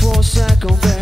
for a second.